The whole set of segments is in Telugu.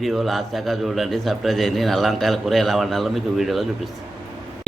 వీడియో లాస్ట్ దాకా చూడండి సర్ప్రైజ్ అయింది నల్ల వంకాయల కూర ఎలా వండాలో మీకు వీడియోలో చూపిస్తాను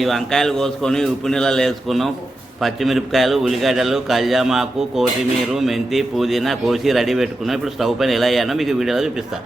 ఈ వంకాయలు కోసుకొని ఉప్పు నీళ్ళలో వేసుకున్నాం. పచ్చిమిరపకాయలు ఉల్లిగడ్డలు కళ్యామాకు కొత్తిమీర మెంతి పుదీనా కోసి రెడీ పెట్టుకున్నాం. ఇప్పుడు స్టవ్ పైన ఎలా అయ్యానో మీకు వీడియోలో చూపిస్తాను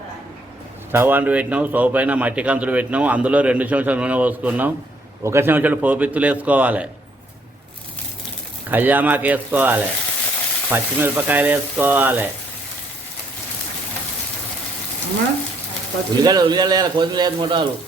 స్టవ్ అంటు పెట్టినాం స్టవ్ పైన మట్టి కంచులు పెట్టినాం. అందులో రెండు చెంచాలు నూనె పోసుకున్నాం. ఒక చెంచాడు పోపిత్తులు వేసుకోవాలి. కళ్యామాకు వేసుకోవాలి. పచ్చిమిరపకాయలు వేసుకోవాలి. ఉల్లిగడ్డ ఉల్లిగడ్డ వేయాలి కొత్తిమీర లేదు మొటాలు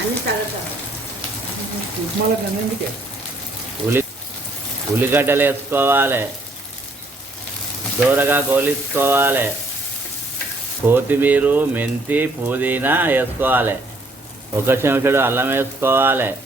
అన్ని ఉప్మాలకు ఉల్లి ఉల్లిగడ్డలు వేసుకోవాలి. దూరగా గోలించుకోవాలి. కొత్తిమీర మెంతి పుదీనా వేసుకోవాలి. ఒక చెంచాడు అల్లం వేసుకోవాలి.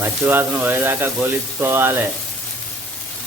పచ్చివాసన పోయేదాకా గోలించుకోవాలి.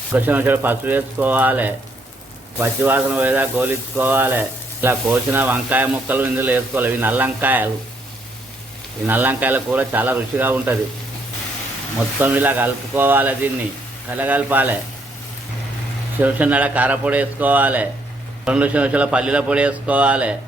ఒక చెంచాడు పసుపు వేసుకోవాలి. పచ్చివాసన పోయేదా గోలించుకోవాలి ఇలా కోసిన వంకాయ ముక్కలు ఇందులో వేసుకోవాలి. ఇవి నల్లంకాయలు. ఈ నల్లంకాయల కూర చాలా రుచిగా ఉంటుంది. మొత్తం ఇలా కలుపుకోవాలి దీన్ని. కలగలపాలి. శివశన్నడ కారపొడి వేసుకోవాలి. రెండు శివశల పల్లీల పొడి వేసుకోవాలి.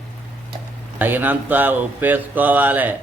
తగినంత ఉప్పు వేసుకోవాలి.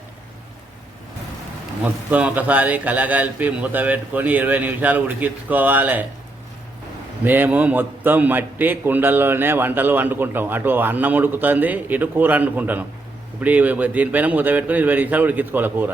మొత్తం ఒకసారి కలగలిపి మూత పెట్టుకొని ఇరవై నిమిషాలు ఉడికించుకోవాలి. మేము మొత్తం మట్టి కుండల్లోనే వంటలు వండుకుంటాం. అటు అన్నం ఉడుకుతుంది ఇటు కూర వండుకుంటాను. ఇప్పుడు దీనిపైన మూత పెట్టుకుని ఇరవై నిమిషాలు ఉడికించుకోవాలి కూర.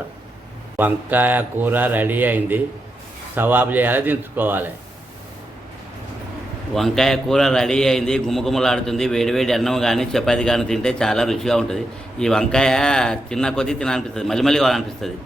వంకాయ కూర రెడీ అయింది. సవాబ్ చేయాలి దించుకోవాలి. వంకాయ కూర రెడీ అయింది. గుమగుమలాడుతుంది. వేడివేడి అన్నం కానీ చపాతి కానీ తింటే చాలా రుచిగా ఉంటుంది. ఈ వంకాయ తిన్న కొద్దీ తినాలనిపిస్తుంది. మళ్ళీ మళ్ళీ కావాలనిపిస్తుంది.